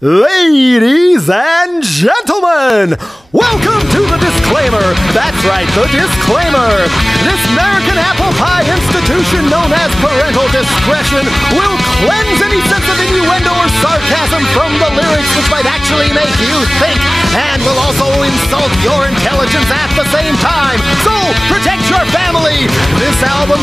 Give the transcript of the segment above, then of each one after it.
Ladies and gentlemen, welcome to the disclaimer. That's right, the disclaimer. This American Apple Pie institution known as parental discretion will cleanse any sense of innuendo or sarcasm from the lyrics, which might actually make you think, and will also insult your intelligence at the same time. So protect your family. This album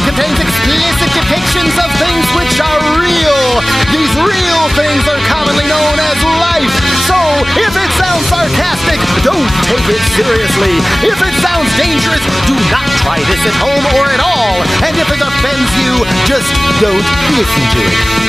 contains explicit depictions of things which are real. These real things are commonly known as life. So if it sounds sarcastic, don't take it seriously. If it sounds dangerous, do not try this at home or at all. And if it offends you, just don't listen to it.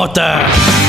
Mota!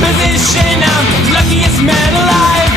Position, I'm luckiest man alive.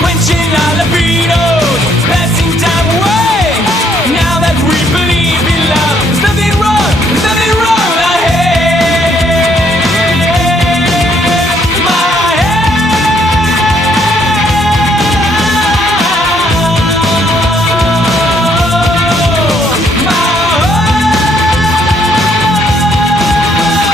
Quenching our libidos,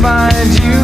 find you.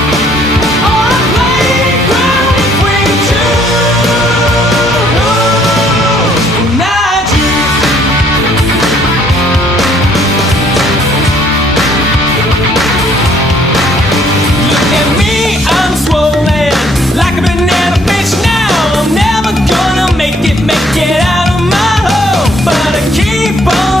me.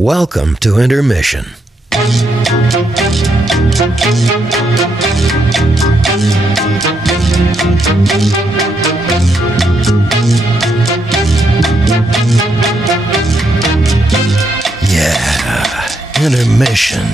Welcome to intermission. Yeah, intermission.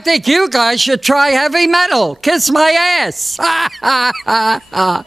Think you guys should try heavy metal. Kiss my ass.